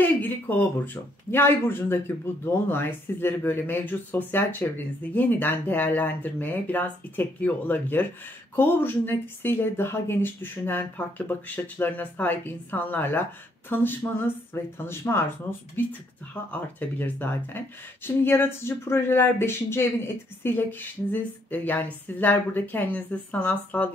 Sevgili Kova burcu, Yay burcundaki bu dolunay sizleri böyle mevcut sosyal çevrenizi yeniden değerlendirmeye biraz itekliyor olabilir. Kova burcunun etkisiyle daha geniş düşünen, farklı bakış açılarına sahip insanlarla tanışmanız ve tanışma arzunuz bir tık daha artabilir zaten. Şimdi yaratıcı projeler 5. evin etkisiyle kişinizi e, yani sizler burada kendinizi sanatsal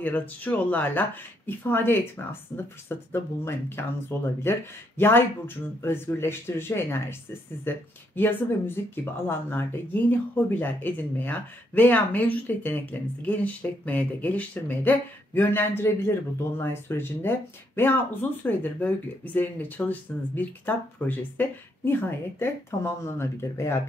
yaratıcı yollarla ifade etme aslında fırsatı da bulma imkanınız olabilir. Yay burcunun özgürleştirici enerjisi sizi yazı ve müzik gibi alanlarda yeni hobiler edinmeye veya mevcut yeteneklerinizi genişletmeye de geliştirmeye de yönlendirebilir bu dolunay sürecinde veya uzun süredir bölge üzerinde çalıştığınız bir kitap projesi nihayette tamamlanabilir veya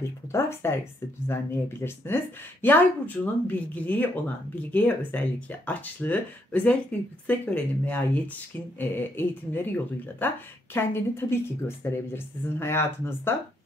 bir fotoğraf sergisi düzenleyebilirsiniz. Yay burcunun bilgiliği olan, bilgiye özellikle açlığı, özellikle yüksek öğrenim veya yetişkin eğitimleri yoluyla da kendini tabii ki gösterebilir sizin hayatınızda.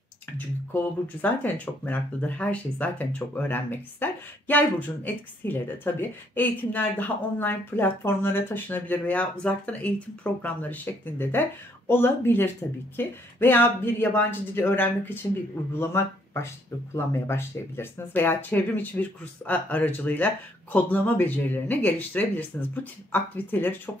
Çünkü kova burcu zaten çok meraklıdır. Her şeyi zaten çok öğrenmek ister. Yay burcunun etkisiyle de tabii eğitimler daha online platformlara taşınabilir veya uzaktan eğitim programları şeklinde de olabilir tabii ki. Veya bir yabancı dili öğrenmek için bir uygulama baş, kullanmaya başlayabilirsiniz. Veya çevrim içi bir kurs aracılığıyla kodlama becerilerini geliştirebilirsiniz. Bu tip aktiviteleri çok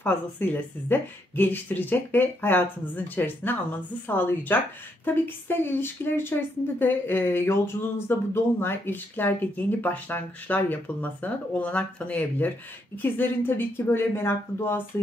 fazlasıyla sizde geliştirecek ve hayatınızın içerisine almanızı sağlayacak. Tabii kişisel ilişkiler içerisinde de e, yolculuğunuzda bu dolunay ilişkilerde yeni başlangıçlar yapılmasına olanak tanıyabilir. İkizlerin tabii ki böyle meraklı doğası,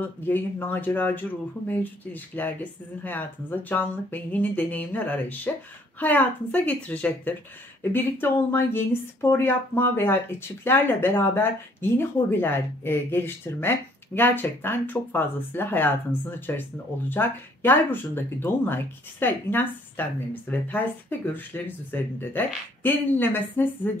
yayın, maceracı ruhu mevcut ilişkilerde sizin hayatınıza canlılık ve yeni deneyimler arayışı hayatınıza getirecektir. E, birlikte olma, yeni spor yapma veya çiftlerle beraber yeni hobiler e, geliştirme gerçekten çok fazlasıyla hayatınızın içerisinde olacak. Yay burcundaki dolunay kişisel inanç sistemlerinizi ve felsefe görüşleriniz üzerinde de derinlemesine size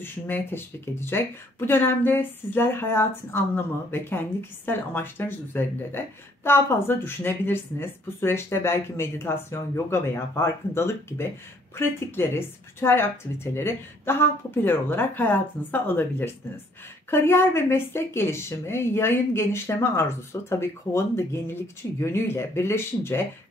düşünmeye teşvik edecek. Bu dönemde sizler hayatın anlamı ve kendi kişisel amaçlarınız üzerinde de daha fazla düşünebilirsiniz. Bu süreçte belki meditasyon, yoga veya farkındalık gibi pratikleri, spiritüel aktiviteleri daha popüler olarak hayatınıza alabilirsiniz. Kariyer ve meslek gelişimi, yayın genişleme arzusu tabii kovanın da yenilikçi yönüyle birleşince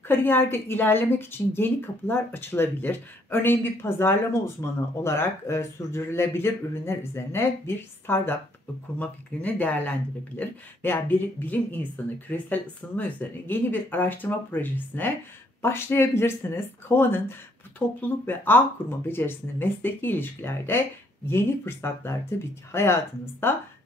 kariyerde ilerlemek için yeni kapılar açılabilir. Örneğin bir pazarlama uzmanı olarak e, sürdürülebilir ürünler üzerine bir startup kurma fikrini değerlendirebilir. Veya bir bilim insanı küresel ısınma üzerine yeni bir araştırma projesine başlayabilirsiniz. Kovanın topluluk ve ağ kurma becerisini mesleki ilişkilerde yeni fırsatlar tabii ki hayatınızda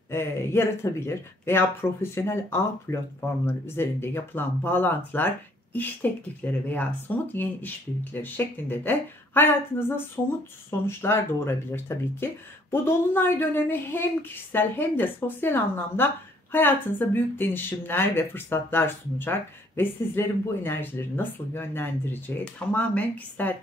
e, yaratabilir veya profesyonel ağ platformları üzerinde yapılan bağlantılar iş teklifleri veya somut yeni işbirlikleri şeklinde de hayatınıza somut sonuçlar doğurabilir tabii ki. Bu dolunay dönemi hem kişisel hem de sosyal anlamda hayatınıza büyük değişimler ve fırsatlar sunacak ve sizlerin bu enerjileri nasıl yönlendireceği tamamen kişisel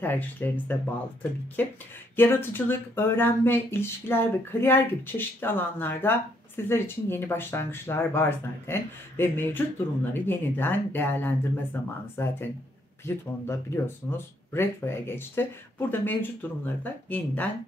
tercihlerinize bağlı tabii ki. Yaratıcılık, öğrenme, ilişkiler ve kariyer gibi çeşitli alanlarda sizler için yeni başlangıçlar var zaten ve mevcut durumları yeniden değerlendirme zamanı zaten Plüton'da biliyorsunuz retroya geçti. Burada mevcut durumları da yeniden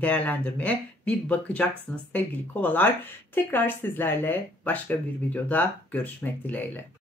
değerlendirmeye bir bakacaksınız sevgili kovalar. Tekrar sizlerle başka bir videoda görüşmek dileğiyle.